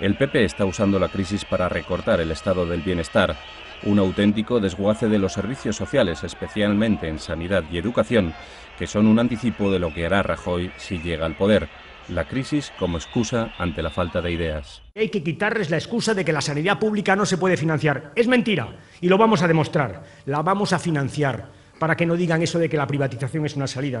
El PP está usando la crisis para recortar el estado del bienestar, un auténtico desguace de los servicios sociales, especialmente en sanidad y educación, que son un anticipo de lo que hará Rajoy si llega al poder. La crisis como excusa ante la falta de ideas. Hay que quitarles la excusa de que la sanidad pública no se puede financiar. Es mentira y lo vamos a demostrar. La vamos a financiar para que no digan eso de que la privatización es una salida.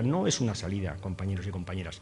No es una salida, compañeros y compañeras.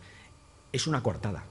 Es una cortada.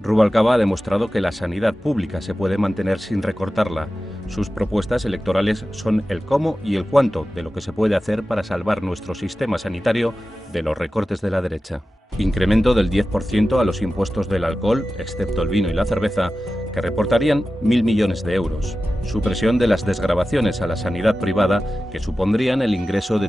Rubalcaba ha demostrado que la sanidad pública se puede mantener sin recortarla. Sus propuestas electorales son el cómo y el cuánto de lo que se puede hacer para salvar nuestro sistema sanitario de los recortes de la derecha. Incremento del 10% a los impuestos del alcohol, excepto el vino y la cerveza, que reportarían mil millones de euros. Supresión de las desgrabaciones a la sanidad privada, que supondrían el ingreso de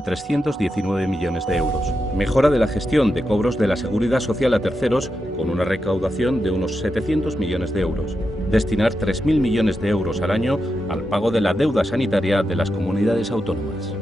319 millones de euros. Mejora de la gestión de cobros de la seguridad social a terceros, con una recaudación de unos 700 millones de euros. Destinar 3.000 millones de euros al año al pago de la deuda sanitaria de las comunidades autónomas.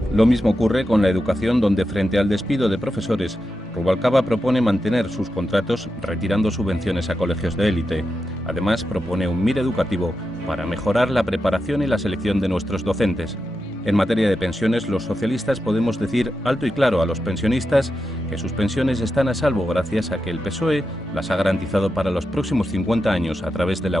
Lo mismo ocurre con la educación donde frente al despido de profesores, Rubalcaba propone mantener sus contratos retirando subvenciones a colegios de élite. Además propone un MIR educativo para mejorar la preparación y la selección de nuestros docentes. En materia de pensiones, los socialistas podemos decir alto y claro a los pensionistas que sus pensiones están a salvo gracias a que el PSOE las ha garantizado para los próximos 50 años a través de la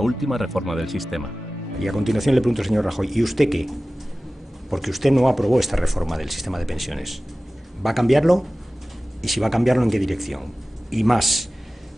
última reforma del sistema. Y a continuación le pregunto al señor Rajoy, ¿y usted qué? Porque usted no aprobó esta reforma del sistema de pensiones. ¿Va a cambiarlo? Y si va a cambiarlo, ¿en qué dirección? Y más,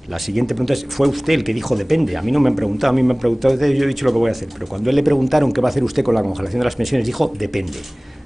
la siguiente pregunta es, ¿fue usted el que dijo depende? A mí no me han preguntado, a mí me han preguntado, yo he dicho lo que voy a hacer, pero cuando él le preguntaron qué va a hacer usted con la congelación de las pensiones, dijo depende.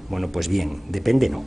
Bueno, pues bien, depende no.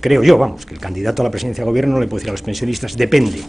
Creo yo, vamos, que el candidato a la presidencia de gobierno no le puede decir a los pensionistas depende.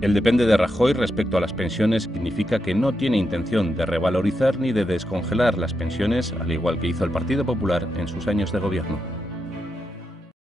El depende de Rajoy respecto a las pensiones significa que no tiene intención de revalorizar ni de descongelar las pensiones, al igual que hizo el Partido Popular en sus años de gobierno.